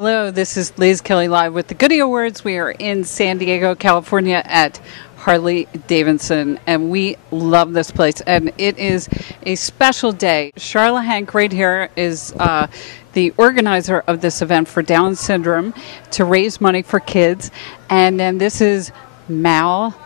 Hello, this is Liz Kelly live with the Goody Awards. We are in San Diego, California at Harley Davidson, and we love this place. And it is a special day. Sharla Hank, right here, is uh, the organizer of this event for Down syndrome to raise money for kids. And then this is Mal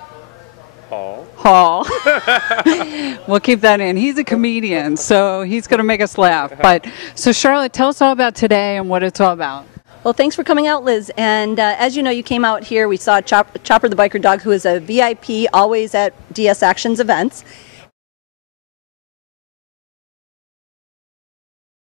Hall. Hall. we'll keep that in. He's a comedian, so he's going to make us laugh. But so, Charlotte, tell us all about today and what it's all about. Well, thanks for coming out, Liz. And uh, as you know, you came out here. We saw Chop- Chopper the Biker Dog, who is a VIP always at DS Actions events.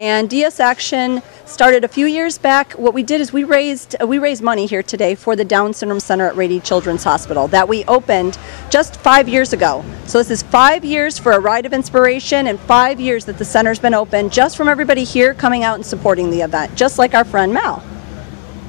And DS Action started a few years back. What we did is we raised we raised money here today for the Down Syndrome Center at Rady Children's Hospital that we opened just five years ago. So this is five years for a ride of inspiration, and five years that the center's been open just from everybody here coming out and supporting the event, just like our friend Mal.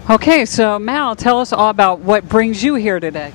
Okay, so Mal, tell us all about what brings you here today.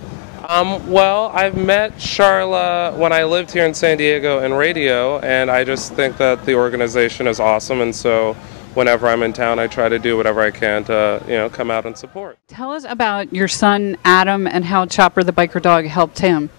Um, well, I've met Sharla when I lived here in San Diego in radio, and I just think that the organization is awesome, and so whenever I'm in town, I try to do whatever I can to, you know, come out and support. Tell us about your son Adam and how Chopper the Biker Dog helped him.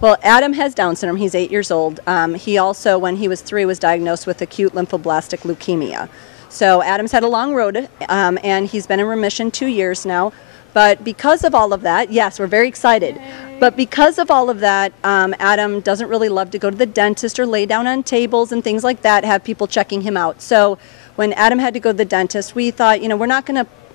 Well, Adam has Down syndrome. He's eight years old. Um, he also, when he was three, was diagnosed with acute lymphoblastic leukemia. So Adam's had a long road, um, and he's been in remission two years now. But because of all of that, yes, we're very excited. But because of all of that, um, Adam doesn't really love to go to the dentist or lay down on tables and things like that, have people checking him out. So when Adam had to go to the dentist, we thought, you know, we're not going to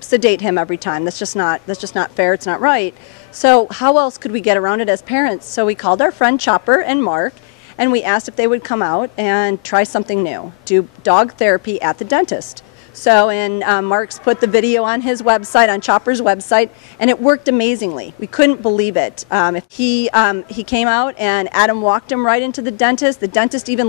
sedate him every time. That's just not that's just not fair. It's not right. So how else could we get around it as parents? So we called our friend Chopper and Mark and we asked if they would come out and try something new, do dog therapy at the dentist. So, and um, Mark's put the video on his website, on Chopper's website, and it worked amazingly. We couldn't believe it. Um, he um, he came out, and Adam walked him right into the dentist. The dentist even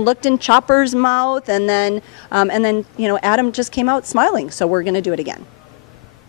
looked in Chopper's mouth, and then um, and then you know Adam just came out smiling. So we're going to do it again.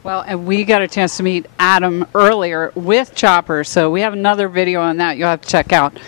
Well, and we got a chance to meet Adam earlier with Chopper, so we have another video on that you'll have to check out.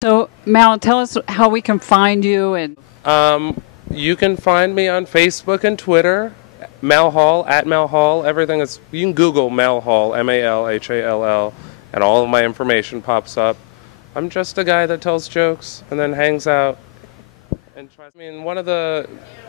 So, Mal, tell us how we can find you and Um, you can find me on Facebook and Twitter, Mal Hall, at Mal Hall. Everything is, you can Google Mal Hall, M A L H A L L, and all of my information pops up. I'm just a guy that tells jokes and then hangs out and tries. I mean, one of the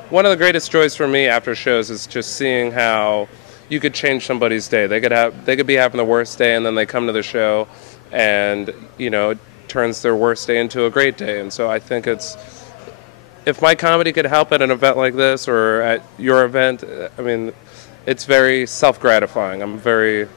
one of the greatest joys for me after shows is just seeing how you could change somebody's day. They could have they could be having the worst day, and then they come to the show, and you know, it turns their worst day into a great day. And so I think it's if my comedy could help at an event like this or at your event, I mean, it's very self gratifying. I'm very,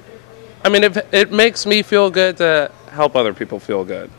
I mean, it, it makes me feel good to help other people feel good.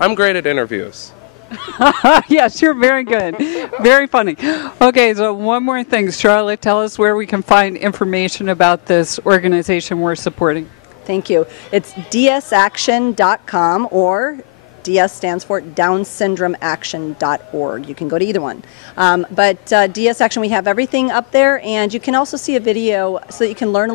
I'm great at interviews. yes, you're very good. Very funny. Okay, so one more thing. Charlotte, tell us where we can find information about this organization we're supporting. Thank you. It's dsaction.com or DS stands for Down Syndrome DownSyndromeAction.org. You can go to either one. Um, but uh, DS Action, we have everything up there, and you can also see a video so that you can learn a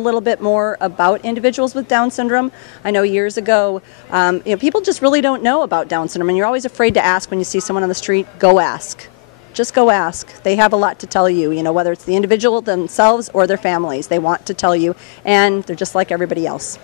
little bit more about individuals with Down syndrome. I know years ago, um, you know, people just really don't know about Down syndrome, and you're always afraid to ask when you see someone on the street. Go ask. Just go ask. They have a lot to tell you, you know, whether it's the individual themselves or their families. They want to tell you, and they're just like everybody else.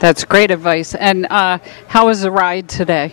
That's great advice. And uh, how was the ride today?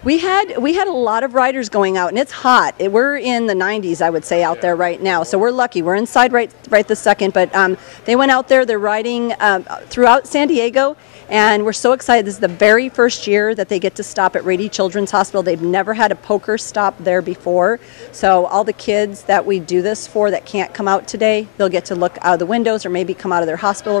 We had we had a lot of riders going out, and it's hot. It- we're in the 90s, I would say, out there right now. So we're lucky. We're inside right right this second. But um, they went out there. They're riding um, throughout San Diego, and we're so excited. This is the very first year that they get to stop at Rady Children's Hospital. They've never had a poker stop there before. So all the kids that we do this for that can't come out today, they'll get to look out of the windows or maybe come out of their hospital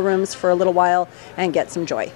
rooms for a little while and get some joy.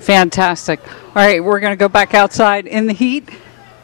Fantastic. All right, we're going to go back outside in the heat.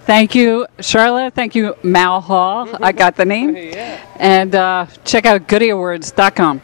Thank you, Charlotte. Thank you, Mal Hall. I got the name. Yeah. And uh, check out goodyawards.com.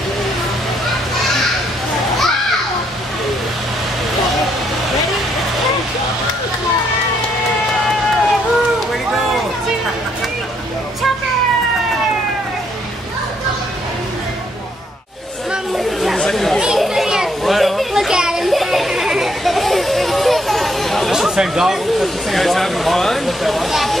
You guys having fun? That's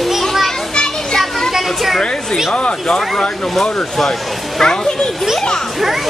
Crazy, huh? Dog riding a motorcycle. How can he do that? Hurt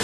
it.